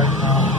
right now.